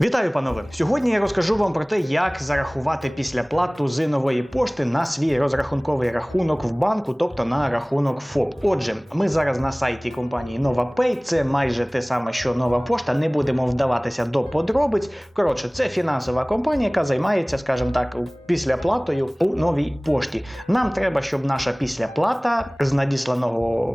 Вітаю, панове! Сьогодні я розкажу вам про те, як зарахувати післяплату з нової пошти на свій розрахунковий рахунок в банку, тобто на рахунок ФОП. Отже, ми зараз на сайті компанії NovaPay, це майже те саме, що нова пошта. Не будемо вдаватися до подробиць. Коротше, це фінансова компанія, яка займається, скажімо так, післяплатою у новій пошті. Нам треба, щоб наша післяплата з надісланого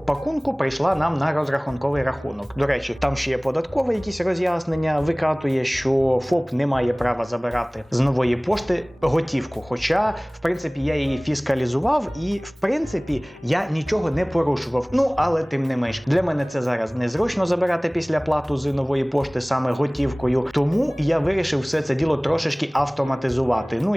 пакунку прийшла нам на розрахунковий рахунок. До речі, там ще є податкове якісь роз'яснення, викатує, що ФОП не має права забирати з нової пошти готівку. Хоча, в принципі, я її фіскалізував, і в принципі я нічого не порушував. Ну але тим не менш, для мене це зараз незручно забирати після плату з нової пошти саме готівкою. Тому я вирішив все це діло трошечки автоматизувати. Ну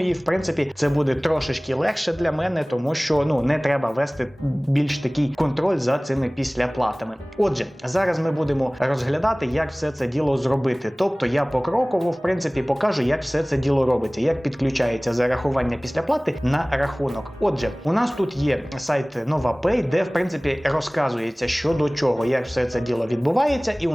і в принципі це буде трошечки легше для мене, тому що ну не треба вести більш такий контроль за цими післяплатами. Отже, зараз ми будемо розглядати, як все це діло зробити. Тобто я покроково, в принципі, покажу, як все це діло робиться, як підключається зарахування післяплати на рахунок. Отже, у нас тут є сайт NovaPay, де в принципі розказується, що до чого, як все це діло відбувається, і у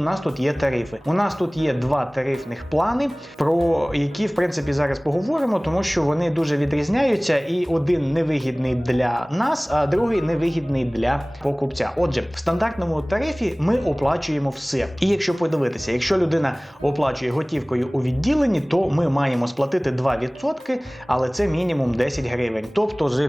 нас тут є тарифи. У нас тут є два тарифних плани, про які в принципі зараз поговоримо, тому що вони дуже відрізняються, і один невигідний для нас, а другий невигідний для покупця. Отже, в стандартному тарифі ми оплачуємо все. І якщо подивитися, якщо людина оплачує готівкою у відділенні, то ми маємо сплатити 2%, але це мінімум 10 гривень. Тобто з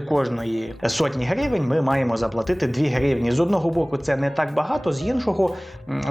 кожної сотні гривень ми маємо заплатити 2 гривні. З одного боку, це не так багато, з іншого,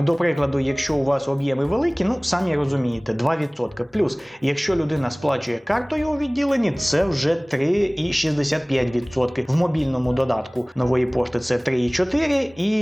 до прикладу, якщо у вас об'єми великі, ну самі розумієте, 2%. Плюс, якщо людина сплачує картою у відділенні, це вже 3,65%. В мобільному додатку нової пошти це 3,4%. І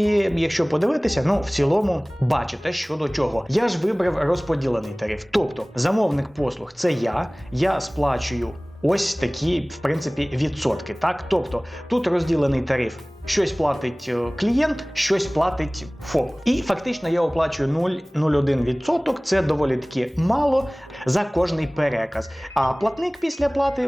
якщо подивитися, ну в цілому бачите, що до чого. Я ж вибрав розподілений тариф. Тобто замовник послуг це я, я сплачую. Ось такі, в принципі, відсотки. Так, тобто тут розділений тариф. Щось платить е, клієнт, щось платить ФОП. І фактично я оплачую 0,01%. Це доволі таки мало за кожний переказ. А платник після плати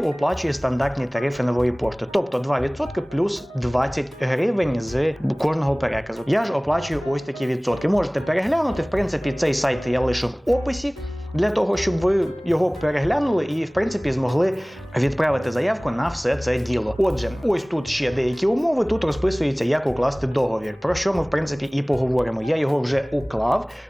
оплачує стандартні тарифи нової пошти, тобто 2% плюс 20 гривень з кожного переказу. Я ж оплачую ось такі відсотки. Можете переглянути. В принципі, цей сайт я лишу в описі для того, щоб ви його переглянули і, в принципі, змогли відправити заявку на все це діло. Отже, ось тут ще деякі умови. Тут розписується, як укласти договір. Про що ми, в принципі, і поговоримо. Я його вже уклав.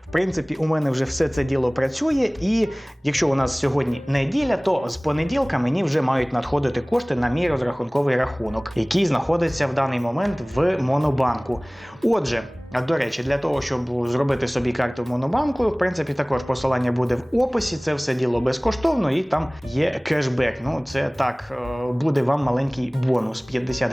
В принципі, у мене вже все це діло працює. І якщо у нас сьогодні неділя, то з понеділка мені вже мають надходити кошти на мій розрахунковий рахунок, який знаходиться в даний момент в Монобанку. Отже. До речі, для того, щоб зробити собі карту в Монобанку, в принципі, також посилання буде в описі. Це все діло безкоштовно, і там є кешбек. Ну, це так е, буде вам маленький бонус 50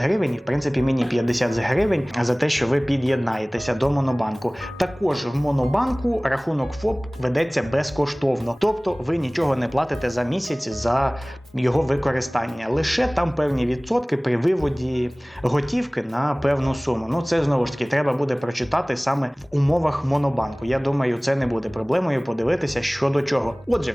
гривень. І в принципі, мені 50 гривень за те, що ви під'єднаєтеся до Монобанку. Також в Монобанку рахунок ФОП ведеться безкоштовно, тобто ви нічого не платите за місяць за його використання. Лише там певні відсотки при виводі готівки на певну суму. Ну це знову ж таки треба буде прочитати саме в умовах монобанку. Я думаю, це не буде проблемою подивитися, що до чого. Отже,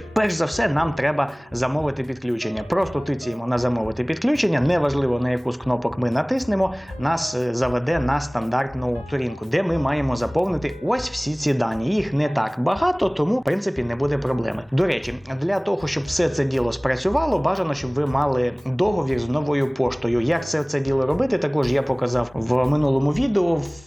перш за все, нам треба замовити підключення. Просто тицяємо на замовити підключення. Неважливо на яку з кнопок ми натиснемо, нас е, заведе на стандартну сторінку, де ми маємо заповнити ось всі ці дані. Їх не так багато, тому в принципі не буде проблеми. До речі, для того, щоб все це діло спрацювало, бажано, щоб ви мали договір з новою поштою. Як це це діло робити? Також я показав в минулому відео.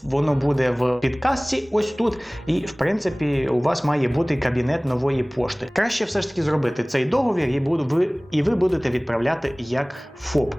Воно буде в підказці, ось тут. І в принципі, у вас має бути кабінет нової пошти. Краще все ж таки зробити цей договір, і ви і ви будете відправляти як ФОП.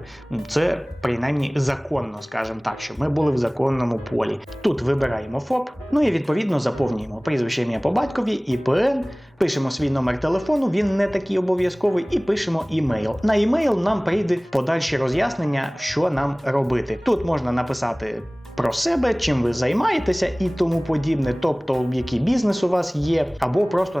Це принаймні законно, скажімо так, щоб ми були в законному полі. Тут вибираємо ФОП, ну і відповідно заповнюємо прізвище ім'я по батькові, ІПН, пишемо свій номер телефону, він не такий обов'язковий, і пишемо імейл. На імейл нам прийде подальші роз'яснення, що нам робити. Тут можна написати. Про себе, чим ви займаєтеся і тому подібне, тобто який бізнес у вас є, або просто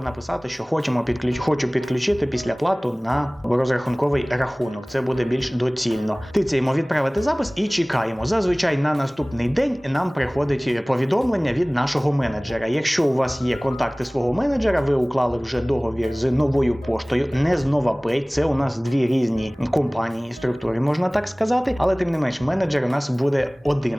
написати, що хочемо підключ... хочу підключити після плату на розрахунковий рахунок. Це буде більш доцільно. Тицяємо відправити запис і чекаємо. Зазвичай на наступний день нам приходить повідомлення від нашого менеджера. Якщо у вас є контакти свого менеджера, ви уклали вже договір з новою поштою, не з NovaPay, Це у нас дві різні компанії структури, можна так сказати. Але тим не менш, менеджер у нас буде один.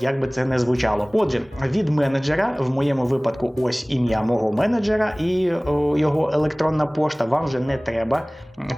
Як би це не звучало. Отже, від менеджера, в моєму випадку, ось ім'я мого менеджера і його електронна пошта. Вам вже не треба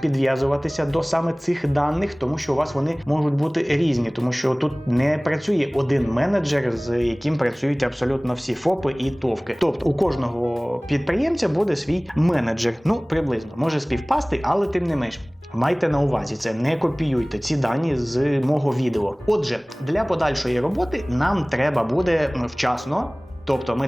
підв'язуватися до саме цих даних, тому що у вас вони можуть бути різні, тому що тут не працює один менеджер, з яким працюють абсолютно всі ФОПи і ТОВки. Тобто у кожного підприємця буде свій менеджер. Ну приблизно може співпасти, але тим не менш. Майте на увазі це, не копіюйте ці дані з мого відео. Отже, для подальшої роботи нам треба буде вчасно. Тобто ми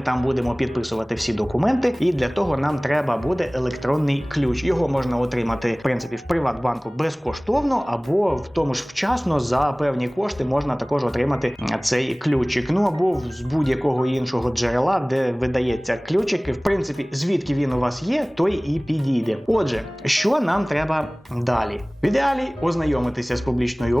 там будемо підписувати всі документи, і для того нам треба буде електронний ключ. Його можна отримати в принципі в Приватбанку безкоштовно, або в тому ж вчасно за певні кошти можна також отримати цей ключик. Ну або з будь-якого іншого джерела, де видається ключик. В принципі, звідки він у вас є, той і підійде. Отже, що нам треба далі? В ідеалі ознайомитися з публічною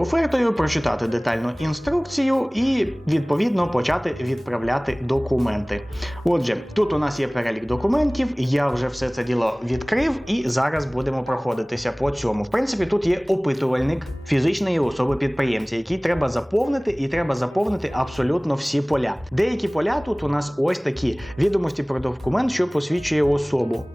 офертою, прочитати детальну інструкцію і відповідно почати відправляти документи документи. Отже, тут у нас є перелік документів, я вже все це діло відкрив, і зараз будемо проходитися по цьому. В принципі, тут є опитувальник фізичної особи підприємця, який треба заповнити, і треба заповнити абсолютно всі поля. Деякі поля тут у нас ось такі відомості про документ, що посвідчує особу.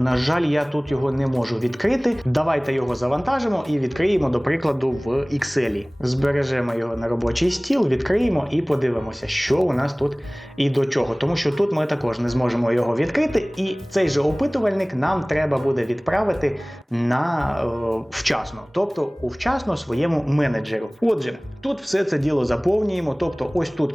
На жаль, я тут його не можу відкрити. Давайте його завантажимо і відкриємо, до прикладу, в Excel. Збережемо його на робочий стіл, відкриємо і подивимося, що у нас тут і до чого тому що тут ми також не зможемо його відкрити, і цей же опитувальник нам треба буде відправити на е, вчасно, тобто у вчасно своєму менеджеру. Отже, тут все це діло заповнюємо. Тобто, ось тут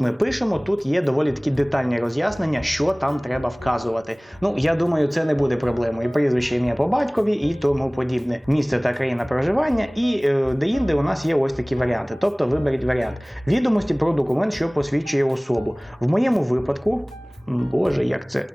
ми пишемо, тут є доволі такі детальні роз'яснення, що там треба вказувати. Ну, я думаю, це не буде проблемою. Прізвище ім'я по батькові і тому подібне. Місце та країна проживання, і е, деінде у нас є ось такі варіанти. Тобто виберіть варіант. Відомості про документ, що посвідчує особу. В моєму випадку. Боже, як це.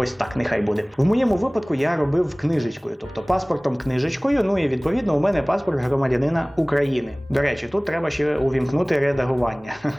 Ось так, нехай буде. В моєму випадку я робив книжечкою, тобто паспортом книжечкою. Ну і відповідно у мене паспорт громадянина України. До речі, тут треба ще увімкнути редагування.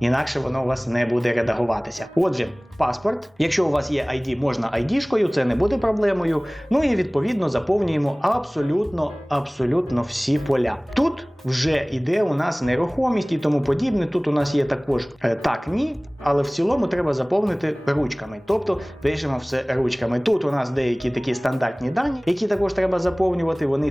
Інакше воно у вас не буде редагуватися. Отже, паспорт. Якщо у вас є ID, можна ID-шкою, це не буде проблемою. Ну і відповідно заповнюємо абсолютно абсолютно всі поля. Тут вже йде у нас нерухомість і тому подібне. Тут у нас є також е, так, ні, але в цілому треба заповнити ручками. Тобто пишемо все ручками. Тут у нас деякі такі стандартні дані, які також треба заповнювати. Вони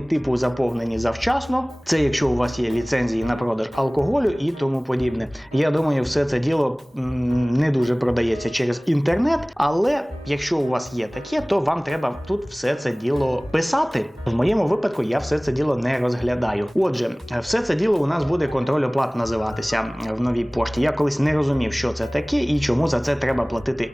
типу заповнені завчасно. Це якщо у вас є ліцензії на продаж алкоголю і тому подібне. Я думаю, все це діло не дуже продається через інтернет. Але якщо у вас є таке, то вам треба тут все це діло писати. В моєму випадку я все це діло не розглядаю. Отже, все це діло у нас буде контроль оплат називатися в новій пошті. Я колись не розумів, що це таке і чому за це треба платити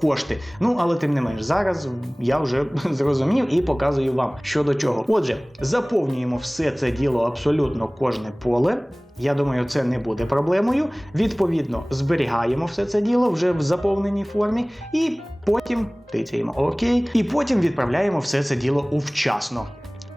кошти. Ну але тим не менш, зараз я вже зрозумів і показую вам що до чого. Отже, заповнюємо все це діло абсолютно кожне поле. Я думаю, це не буде проблемою. Відповідно, зберігаємо все це діло вже в заповненій формі, і потім тицяємо ОК, і потім відправляємо все це діло у вчасно.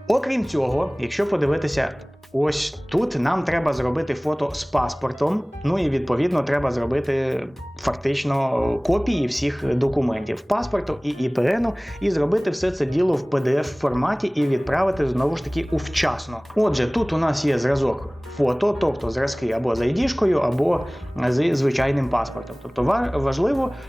Окрім цього, якщо подивитися. Ось тут нам треба зробити фото з паспортом. Ну і відповідно треба зробити фактично копії всіх документів паспорту і ІПНу, і зробити все це діло в pdf форматі і відправити знову ж таки у вчасно. Отже, тут у нас є зразок фото, тобто зразки або з ID-шкою, або з звичайним паспортом. Тобто важливо,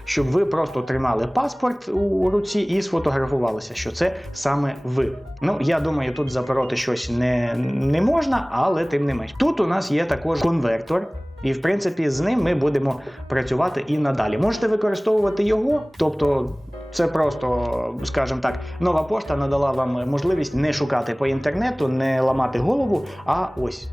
щоб ви просто тримали паспорт у руці і сфотографувалися, що це саме ви. Ну я думаю, тут запороти щось не, не можна можна, але тим не менш. Тут у нас є також конвертор. І, в принципі, з ним ми будемо працювати і надалі. Можете використовувати його, тобто це просто, скажімо так, нова пошта надала вам можливість не шукати по інтернету, не ламати голову, а ось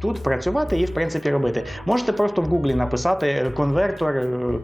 тут працювати і, в принципі, робити. Можете просто в Гуглі написати конвертор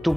ту.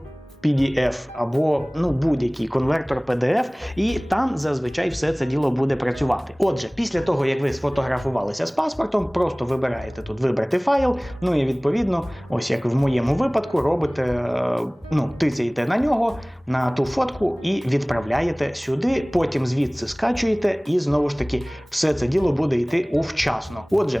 PDF або ну будь-який конвертор PDF, і там зазвичай все це діло буде працювати. Отже, після того як ви сфотографувалися з паспортом, просто вибираєте тут вибрати файл. Ну і відповідно, ось як в моєму випадку, робите, е, ну, тицяєте на нього, на ту фотку і відправляєте сюди. Потім звідси скачуєте, і знову ж таки все це діло буде йти у вчасно. Отже,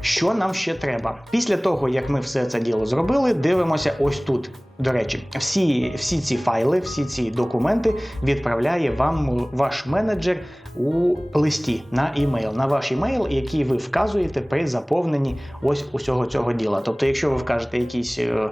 що нам ще треба? Після того, як ми все це діло зробили, дивимося ось тут. До речі, всі всі ці файли, всі ці документи відправляє вам ваш менеджер у листі на імейл, на ваш імейл, який ви вказуєте при заповненні ось усього цього діла. Тобто, якщо ви вкажете якийсь е,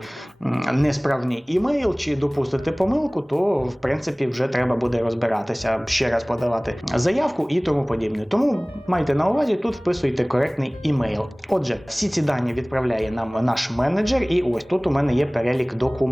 несправний імейл чи допустите помилку, то в принципі вже треба буде розбиратися, ще раз подавати заявку і тому подібне. Тому майте на увазі, тут вписуйте коректний імейл. Отже, всі ці дані відправляє нам наш менеджер, і ось тут у мене є перелік документів.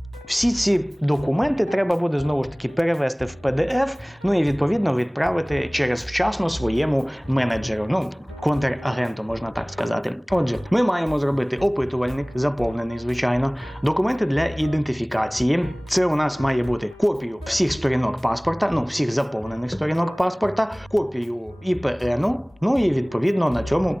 Всі ці документи треба буде знову ж таки перевести в PDF, ну і відповідно відправити через вчасно своєму менеджеру. Ну, контрагенту, можна так сказати. Отже, ми маємо зробити опитувальник, заповнений, звичайно, документи для ідентифікації. Це у нас має бути копію всіх сторінок паспорта, ну всіх заповнених сторінок паспорта, копію ІПНу, ну і відповідно на цьому.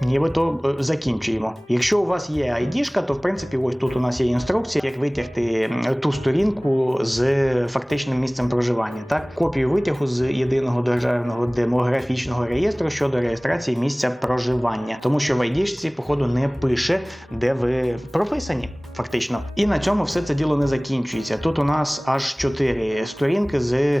Нібито е, закінчуємо. Якщо у вас є ID-шка, то в принципі ось тут у нас є інструкція, як витягти ту сторінку з фактичним місцем проживання. Так, копію витягу з єдиного державного демографічного реєстру щодо реєстрації місця проживання, тому що в ID-шці, походу, не пише, де ви прописані. Фактично, і на цьому все це діло не закінчується. Тут у нас аж 4 сторінки з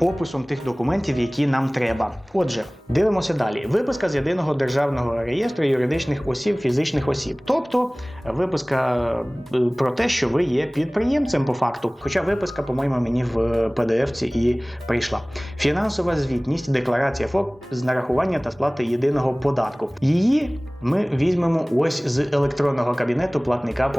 описом тих документів, які нам треба. Отже, дивимося далі. Виписка з єдиного державного реєстру юридичних осіб, фізичних осіб, тобто виписка е, про те, що ви є підприємцем по факту. Хоча виписка, по-моєму, мені в PDF-ці і прийшла. Фінансова звітність, декларація ФОП з нарахування та сплати єдиного податку. Її ми візьмемо ось з електронного кабінету платника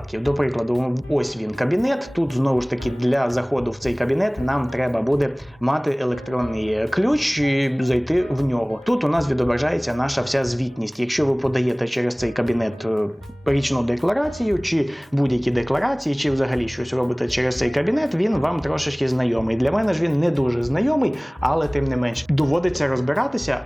податків. До прикладу, ось він кабінет. Тут знову ж таки для заходу в цей кабінет нам треба буде мати електронний ключ і зайти в нього. Тут у нас відображається наша вся звітність. Якщо ви подаєте через цей кабінет е, річну декларацію, чи будь-які декларації, чи взагалі щось робите через цей кабінет, він вам трошечки знайомий. Для мене ж він не дуже знайомий, але тим не менш доводиться розбиратися.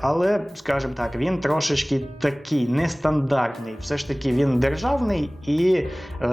Але скажімо так, він трошечки такий нестандартний. Все ж таки він державний, і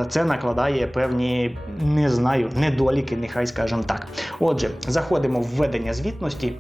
це накладає певні, не знаю, недоліки, нехай скажемо так. Отже, заходимо в введення звітності.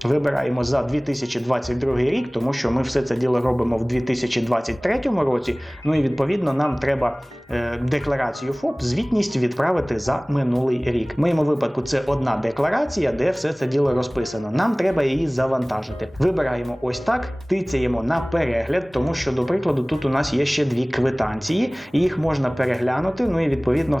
Вибираємо за 2022 рік, тому що ми все це діло робимо в 2023 році. Ну і відповідно нам треба е, декларацію ФОП, звітність відправити за минулий рік. В моєму випадку це одна декларація, де все це діло розписано. Нам треба її завантажити. Вибираємо ось так, тицяємо на перегляд, тому що, до прикладу, тут у нас є ще дві квитанції, і їх можна переглянути, ну і відповідно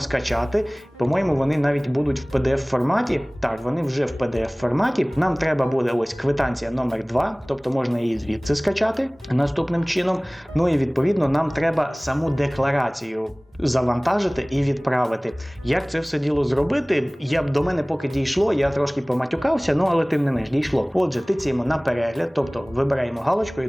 скачати. По-моєму, вони навіть будуть в PDF форматі. Так, вони вже в PDF форматі. Нам треба буде ось квитанція номер 2, тобто можна її звідси скачати наступним чином. Ну і відповідно нам треба саму декларацію. Завантажити і відправити. Як це все діло зробити? Я до мене поки дійшло, я трошки поматюкався, ну але тим не менш дійшло. Отже, тицяємо на перегляд, тобто вибираємо галочкою,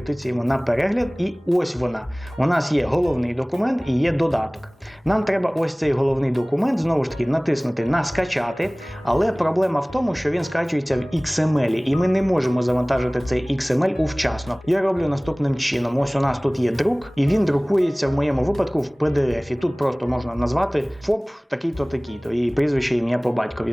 тицяємо на перегляд, і ось вона. У нас є головний документ і є додаток. Нам треба ось цей головний документ знову ж таки натиснути на скачати, але проблема в тому, що він скачується в XML, і ми не можемо завантажити цей XML увчасно. Я роблю наступним чином: ось у нас тут є друк, і він друкується в моєму випадку в PDF. І тут просто можна назвати ФОП такий-то, такий-то, і прізвище ім'я по батькові.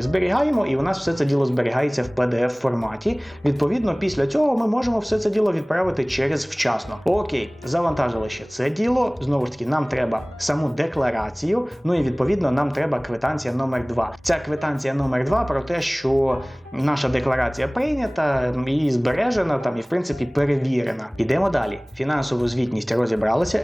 Зберігаємо, і у нас все це діло зберігається в PDF форматі. Відповідно, після цього ми можемо все це діло відправити через вчасно. Окей, завантажили ще це діло. Знову ж таки, нам треба саму декларацію. Ну і відповідно нам треба квитанція номер 2 Ця квитанція номер 2 про те, що наша декларація прийнята і збережена там, і в принципі перевірена. Ідемо далі. Фінансову звітність розібралися.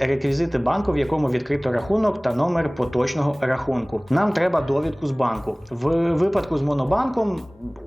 Реквізити банку, в якому відкрито рахунок та номер поточного рахунку. Нам треба довідку з банку. В випадку з монобанком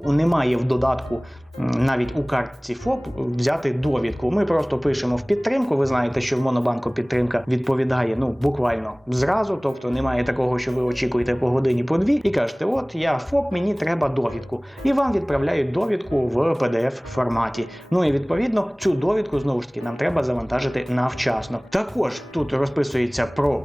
немає в додатку. Навіть у картці ФОП взяти довідку. Ми просто пишемо в підтримку. Ви знаєте, що в монобанку підтримка відповідає ну буквально зразу, тобто немає такого, що ви очікуєте по годині по дві, і кажете, от я ФОП, мені треба довідку. І вам відправляють довідку в PDF форматі. Ну і відповідно цю довідку знову ж таки нам треба завантажити навчасно. Також тут розписується про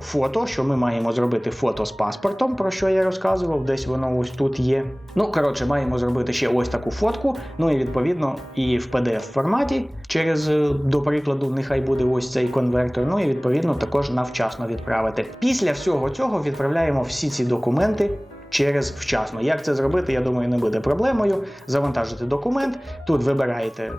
фото, що ми маємо зробити фото з паспортом, про що я розказував, десь воно ось тут є. Ну коротше, маємо зробити ще ось таку фотку. Ну і відповідно і в PDF форматі через, е, до прикладу, нехай буде ось цей конвертер. Ну і відповідно також навчасно відправити. Після всього цього відправляємо всі ці документи. Через вчасно. Як це зробити, я думаю, не буде проблемою. Завантажити документ. Тут вибираєте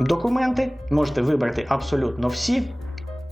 документи, можете вибрати абсолютно всі.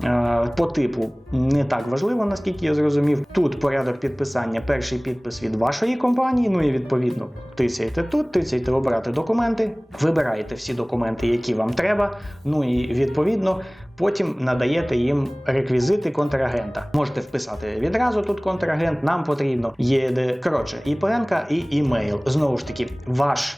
Е, По типу не так важливо, наскільки я зрозумів. Тут порядок підписання, перший підпис від вашої компанії. Ну і відповідно тицяєте тут, тицяєте обрати документи, вибираєте всі документи, які вам треба. Ну і відповідно потім надаєте їм реквізити контрагента. Можете вписати відразу тут контрагент. Нам потрібно є де коротше, ІПН і імейл. Знову ж таки, ваш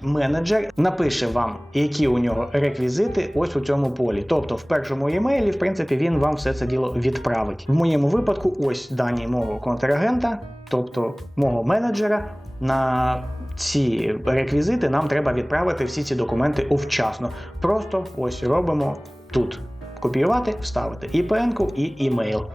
менеджер напише вам, які у нього реквізити ось у цьому полі. Тобто, в першому імейлі, в принципі, він вам все це діло відправить. В моєму випадку, ось дані мого контрагента, тобто мого менеджера. На ці реквізити нам треба відправити всі ці документи овчасно. Просто ось робимо тут. Копіювати, вставити ІПН-ку і імейл.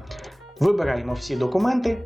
Вибираємо всі документи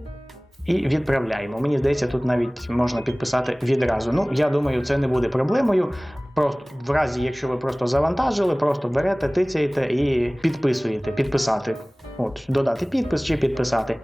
і відправляємо. Мені здається, тут навіть можна підписати відразу. Ну, я думаю, це не буде проблемою. Просто в разі, якщо ви просто завантажили, просто берете, тицяєте і підписуєте, підписати. От, додати підпис чи підписати.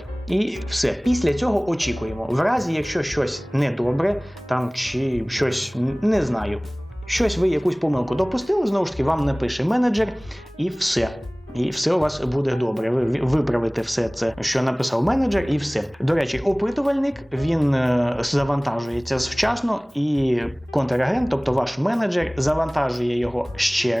І все. Після цього очікуємо. В разі, якщо щось недобре, там чи щось не знаю, щось ви якусь помилку допустили, знову ж таки, вам напише менеджер, і все. І все у вас буде добре. Ви виправите все це, що написав менеджер, і все. До речі, опитувальник він е, завантажується вчасно, і контрагент, тобто ваш менеджер, завантажує його ще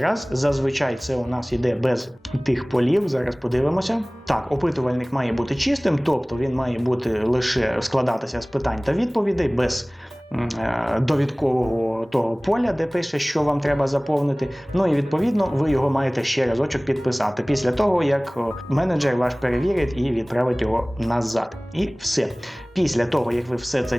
раз. Зазвичай це у нас йде без тих полів. Зараз подивимося. Так, опитувальник має бути чистим, тобто він має бути лише складатися з питань та відповідей без. Е, Довідкового того поля, де пише, що вам треба заповнити. Ну і відповідно ви його маєте ще разочок підписати після того, як менеджер ваш перевірить і відправить його назад. І все. Після того, як ви все це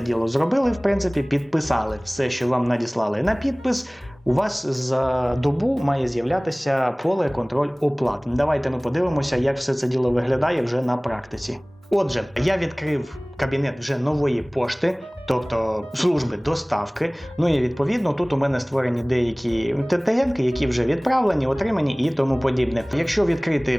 діло зробили, в принципі, підписали все, що вам надіслали на підпис. У вас за добу має з'являтися поле контроль оплат. Давайте ми подивимося, як все це діло виглядає вже на практиці. Отже, я відкрив кабінет вже нової пошти, тобто служби доставки. Ну і відповідно тут у мене створені деякі ТТН, які вже відправлені, отримані і тому подібне. Якщо відкрити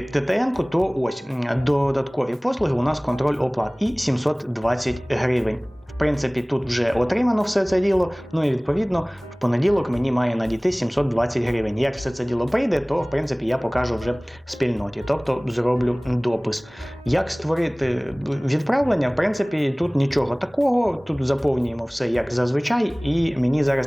ТТН, то ось додаткові послуги у нас контроль оплат і 720 гривень. В принципі, тут вже отримано все це діло. Ну і відповідно в понеділок мені має надійти 720 гривень. Як все це діло прийде, то в принципі я покажу вже спільноті, тобто зроблю допис. Як створити відправлення? В принципі, тут нічого такого. Тут заповнюємо все як зазвичай, і мені зараз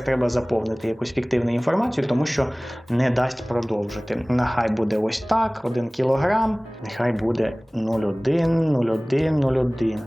треба заповнити якусь фіктивну інформацію, тому що не дасть продовжити. Нехай буде ось так: 1 кілограм, нехай буде 0,1, 0,1, 0,1.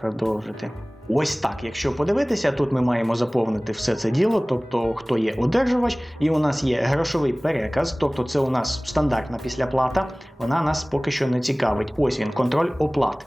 Продовжити. Ось так. Якщо подивитися, тут ми маємо заповнити все це діло, тобто хто є одержувач, і у нас є грошовий переказ, тобто це у нас стандартна післяплата, вона нас поки що не цікавить. Ось він, контроль оплат.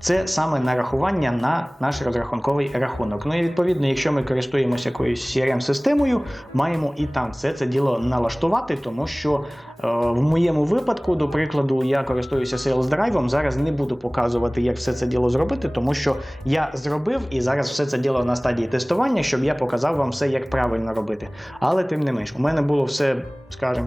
Це саме нарахування на наш розрахунковий рахунок. Ну і відповідно, якщо ми користуємося якоюсь CRM-системою, маємо і там все це діло налаштувати, тому що в моєму випадку, до прикладу, я користуюся Sales Drive, зараз не буду показувати, як все це діло зробити, тому що я зробив і зараз все це діло на стадії тестування, щоб я показав вам все, як правильно робити. Але тим не менш, у мене було все, скажімо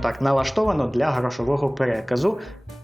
так, налаштовано для грошового переказу,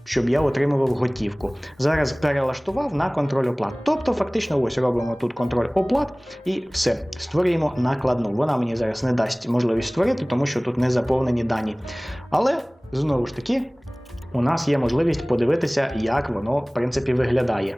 щоб я отримував готівку. Зараз перелаштував на контроль оплат. Тобто, фактично, ось робимо тут контроль оплат і все, створюємо накладну. Вона мені зараз не дасть можливість створити, тому що тут не заповнені дані. Але знову ж таки, у нас є можливість подивитися, як воно в принципі виглядає.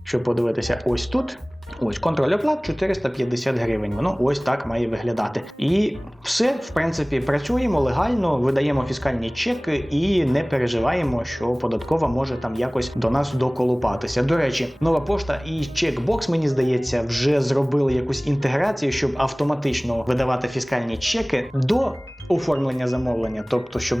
Щоб подивитися ось тут. Ось контроль оплат 450 гривень. Воно ось так має виглядати. І все, в принципі, працюємо легально, видаємо фіскальні чеки і не переживаємо, що податкова може там якось до нас доколупатися. До речі, нова пошта і чекбокс, мені здається, вже зробили якусь інтеграцію, щоб автоматично видавати фіскальні чеки до оформлення замовлення, тобто, щоб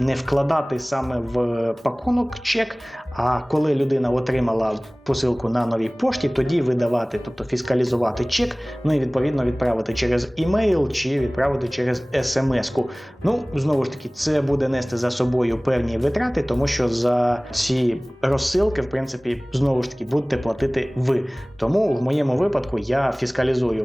не вкладати саме в пакунок чек. А коли людина отримала посилку на новій пошті, тоді видавати, тобто фіскалізувати чек, ну і відповідно відправити через імейл чи відправити через смс-ку. Ну, знову ж таки, це буде нести за собою певні витрати, тому що за ці розсилки, в принципі, знову ж таки, будете платити ви. Тому в моєму випадку я фіскалізую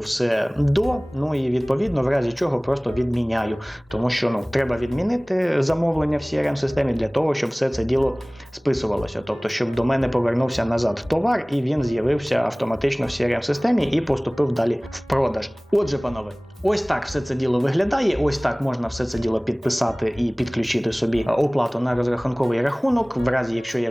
все до, ну і відповідно, в разі чого просто відміняю. Тому що ну, треба відмінити замовлення в crm системі для того, щоб все це діло списувалося. Тобто, щоб до мене повернувся назад товар і він з'явився автоматично в crm системі і поступив далі в продаж. Отже, панове, ось так все це діло виглядає. Ось так можна все це діло підписати і підключити собі оплату на розрахунковий рахунок. В разі, якщо я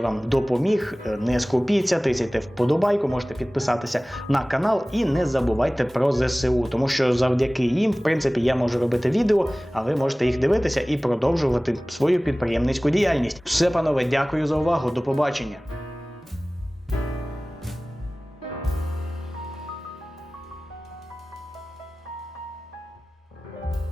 вам допоміг, е, не скупіться, тисяйте вподобайку, можете підписатися на канал і не забувайте про ЗСУ, тому що завдяки їм, в принципі, я можу робити відео, а ви можете їх дивитися і продовжувати свою підприємницьку діяльність. Все, панове, дякую за увагу. До побачення.